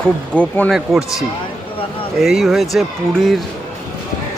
খুব গোপনে করছি। এই হয়েছে পুরীর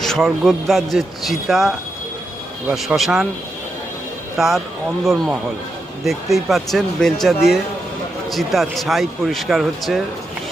স্বর্গদ্বার যে চিতা বা শ্মশান, তার অন্দরমহল। দেখতেই পাচ্ছেন, বেলচা দিয়ে চিতার ছাই পরিষ্কার হচ্ছে,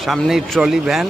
সামনেই ট্রলি ভ্যান।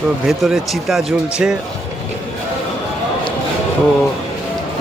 তো ভেতরে চিতা জ্বলছে। তো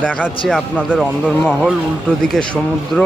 দেখাচ্ছি আপনাদের অন্দরমহল, উল্টো দিকে সমুদ্র।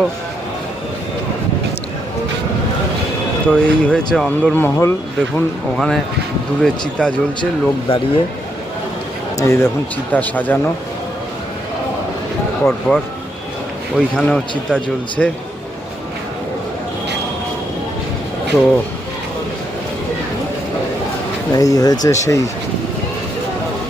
তো এই হয়েছে অন্দরমহল। দেখুন ওখানে দূরে চিতা জ্বলছে লোক দাঁড়িয়ে। এই দেখুন চিতা সাজানো। পরপর ওইখানেও চিতা জ্বলছে। তো এই হয়েছে সেই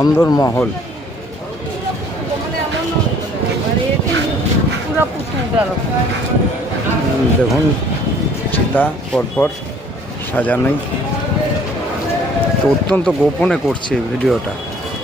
অন্দরমহল। পুতুলটার উম, দেখুন চিতা পরপর সাজানোই। তো অত্যন্ত গোপনে করছি এই ভিডিওটা,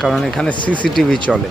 কারণ এখানে সিসিটিভি চলে।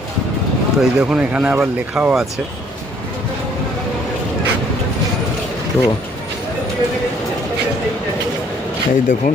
তো এই দেখুন, এখানে আবার লেখাও আছে। তো এই দেখুন,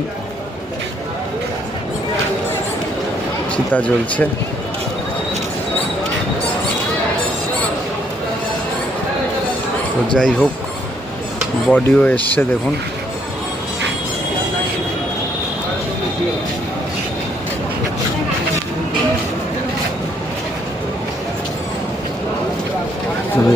চিতা জ্বলছে। তো যাই হোক বডিও এসছে, দেখুন।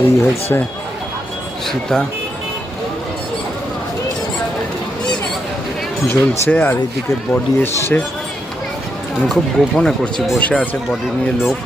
এই হয়েছে সীতা। জ্বলছে আর এইদিকে বডি এসছে। আমি খুব গোপনে করছি, বসে আছে বডি নিয়ে লোক।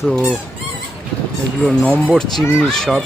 তো এগুলো নম্বর চিমনির সব।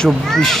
চব্বিশ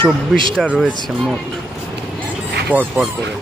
চব্বিশটা রয়েছে মোট পর পর করে।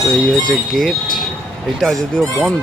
তো এই হচ্ছে গেট এটা যদিও বন্ধ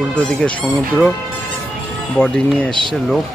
উল্টো দিকে সমুদ্র বডি নিয়ে এসছে লোক।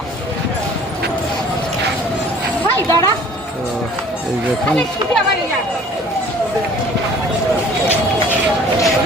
তো এই দেখুন ছুটি আবার যা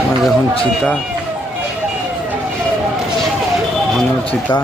আমার দেখুন চিতা ঘন চিতা।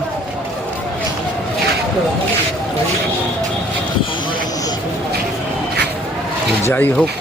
যাই হোক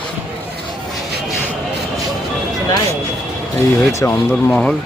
এই হয়েছে অন্দরমহল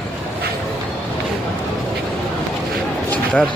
চিতার।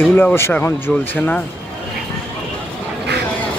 এগুলো অবশ্য এখন জ্বলছে না।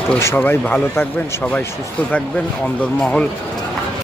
তো সবাই ভালো থাকবেন সবাই সুস্থ থাকবেন অন্দরমহল